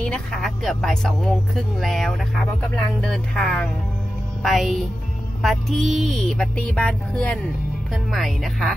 นี้นะคะ เกือบบ่ายสองโมงครึ่งแล้วนะคะเรากำลังเดินทางไปปาร์ตี้ปาร์ตี้บ้านเพื่อนเพื่อนใหม่นะคะ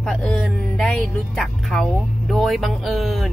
เผอิญได้รู้จักเขาโดยบังเอิญ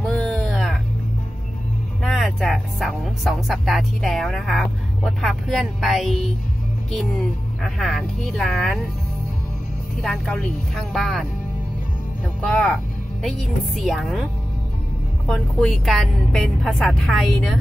เมื่อ น่าจะสองสองสัปดาห์ที่แล้วนะคะวดพาเพื่อนไปกินอาหารที่ร้าน ที่ร้านเกาหลีข้างบ้าน แล้วก็ได้ยินเสียง คนคุยกันเป็นภาษาไทยเนะ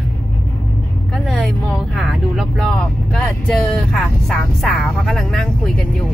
ก็เลยมองหาดูรอบๆ ก็เจอค่ะสามสาวเขากำลังนั่งคุยกันอยู่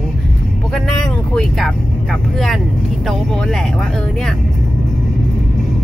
โบก็นั่งคุยกับกับเพื่อนที่โต๊ะโบแหละว่าเออเนี่ย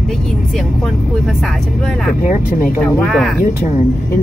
ได้ยินเสียงคนคุยภาษาฉันด้วยล่ะ Prepare to make a แต่ว่า legal U-turn in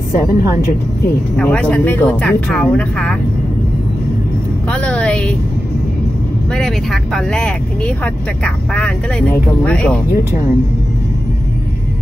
700 feet. แต่ว่า Make ฉั a นไม่ legal รู้จักเขา U-turn. นะคะ ก็เลยไม่ได้ไปทักตอนแรก ทีนี้พอจะกลับบ้านก็เลยนึก Make a ถึงว่าเอ๊ะ legal U-turn.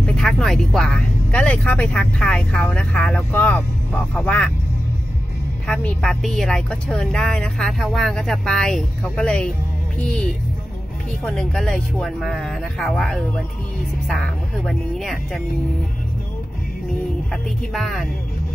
ไปทักหน่อยดีกว่า ก็เลยเข้าไปทักทายเขานะคะ แล้วก็บอกเขาว่า ถ้ามีปาร์ตี้อะไรก็เชิญได้นะคะ ถ้าว่างก็จะไป เขาก็เลยพี่พี่คนหนึ่งก็เลยชวนมานะคะ ว่าเออวันที่ 13 ก็คือวันนี้เนี่ยจะมีมีปาร์ตี้ที่บ้าน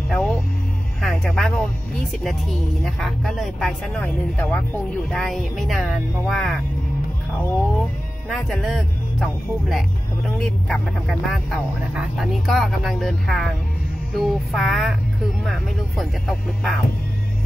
แล้วห่างจากบ้านประมาณ20 นาทีนะคะ ก็เลยไปสักหน่อยนึงแต่ว่าคงอยู่ได้ไม่นาน เพราะว่าเขาน่าจะเลิก สองทุ่มแหละเขาต้องรีบกลับมาทำการบ้านต่อนะคะ ตอนนี้ก็กำลังเดินทาง ดูฟ้าครึ้มอะไม่รู้ฝนจะตกหรือเปล่า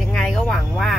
ยังไงก็หวังว่า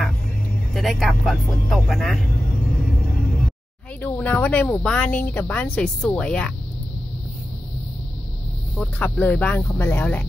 จะได้กลับก่อนฝนตกอะนะ ให้ดูนะว่าในหมู่บ้านนี่มีแต่บ้านสวยๆอะ่ะรถขับเลยบ้านเขามาแล้วแหละ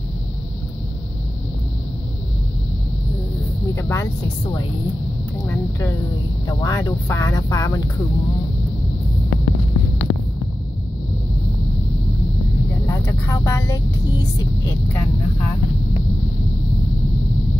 มีแต่บ้านสวยๆทั้งนั้นเลย แต่ว่าดูฟ้านะฟ้ามันคึม เดี๋ยวเรา จะเข้าบ้านเลขที่สิบเอ็ดกันนะคะ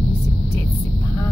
มีสิบเจ็ดสิบห้า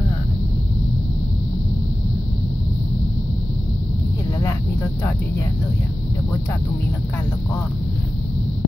เห็นแล้วแหละ มีรถจอดเยอะแยะเลยอะ่ะ เดี๋ยวโบจอดตรงนี้แล้วกัน แล้วก็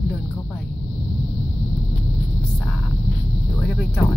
เดินเข้าไปสามหรือว่าจะไปจอด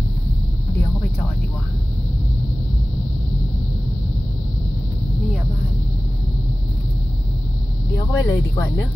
เดี๋ยวเข้าไปจอดดีกว่านี่อะบ้าน เดี๋ยวเข้าไปเลยดีกว่าเนอะ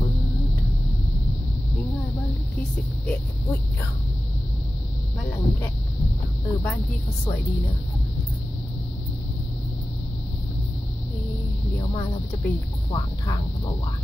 ปื๊ดนี่ไงบ้านเลข ที่สิบเอ็ดอุ้ยบ้านหลังนี้แหละ เออ บ้านพี่เขาสวยดีเนอะเลี้ยวมาเราจะไปขวางทางเขาบอกว่า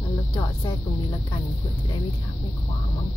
งั้นเราจอดแทรกตรงนี้แล้วกันเพื่อจะได้ไม่ทับไม่ขวางมั้ง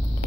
โอเค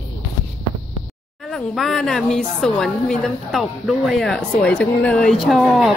หลังบ้านอะ มีสวนมีน้ำตกด้วยอะ สวยจังเลยชอบ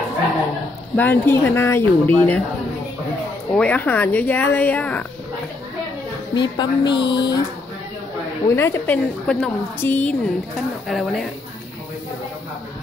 บ้านพี่ข้างหน้าอยู่ดีนะ โอ้ยอาหารเยอะแยะเลยอะ มีปลาหมีอุ้ยน่าจะเป็นขนมจีนขนมอะไรวะเนี่ย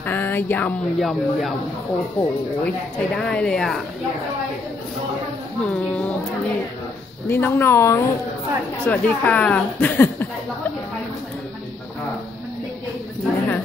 อายำยำยำโอ้โหใช้ได้เลยอะหืมนี่นี่น้องๆ สวัสดีค่ะนี่นะคะ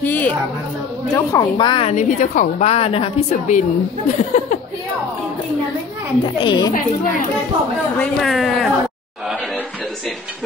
พี่เจ้าของบ้านนี่พี่เจ้าของบ้านนะคะ พี่สุบิน จริงๆนะไม่แพนจะเอ๋ไม่มา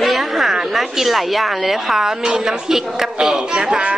มีอาหารน่ากินหลายอย่างเลยนะคะ มีน้ำพริกกะปินะคะ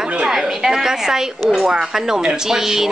แล้วก็ไส้อั่ว ขนมจีน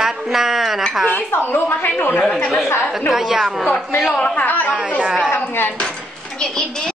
ราดหน้านะคะ พี่ส่งรูปมาให้หนูแล้วกันนะคะแล้วก็ยำกดไม่ลงแล้วค่ะได้ได้ไปท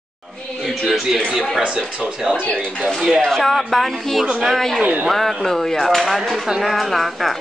is the oppressive totalitarian government. ชอบบ้านพี่เขาน่าอยู่มากเลยอะ บ้านพี่เขาน่ารักอะ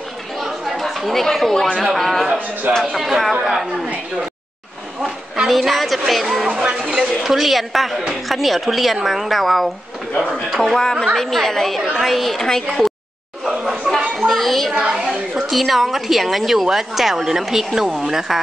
นี่ในครัวนะคะกับข้าวกัน อันนี้น่าจะเป็นทุเรียนปะข้าวเหนียวทุเรียนมั้งเดาเอา เพราะว่ามันไม่มีอะไรให้ให้คุยอั นนี้เมื่อกี้น้องก็เถียงกันอยู่ว่าแจ่วหรือน้ำพริกหนุ่มนะคะ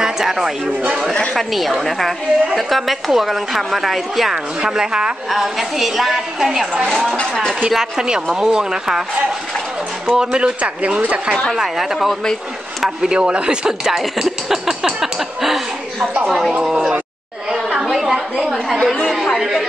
น่าจะอร่อยอยู่แล้วก็ข้าวเหนียวนะคะ แล้วก็แม่ครัวกำลังทำอะไรทุกอย่างทำอะไรคะเอ่อกะทิราดข้าวเหนียวมะม่วงค่ะกะทิรัดข้าวเหนียวมะม่วงนะคะโป๊ตไม่รู้จักยังไม่รู้จักใครเท่าไหร่แล้วแต่โป๊ตไม่อัดวิดีโอแล้วไม่สนใจโอ้ ทำไว้แบบนี้ค่ะ เดี๋ยวลืมพันเป็น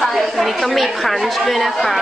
ใส่อันนี้ก็มีพันช์ด้วยนะคะ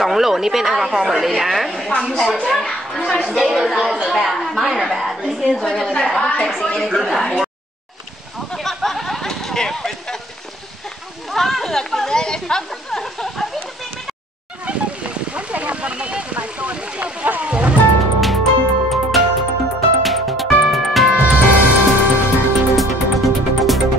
สองโหลนี่เป็นแอลกอฮอล์หมดเลยนะ They were